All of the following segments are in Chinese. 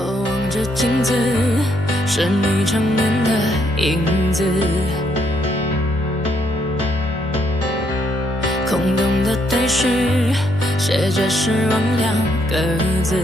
我望着镜子是你长年的影子。空洞的对视写着失望两个字。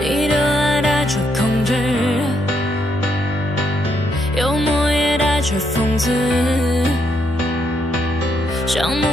你的爱带着控制幽默也带着讽刺。像木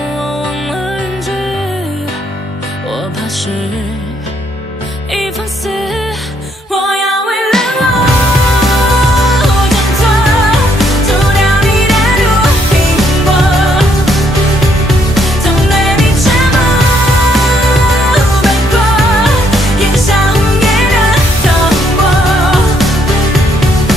是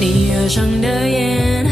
你额上的烟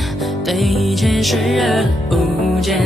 对一切视而不见。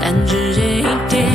但直接一点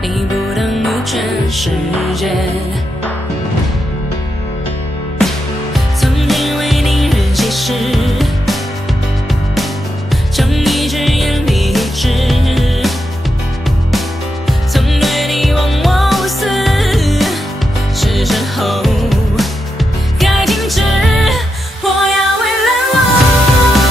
你不等于全世界。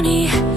pony.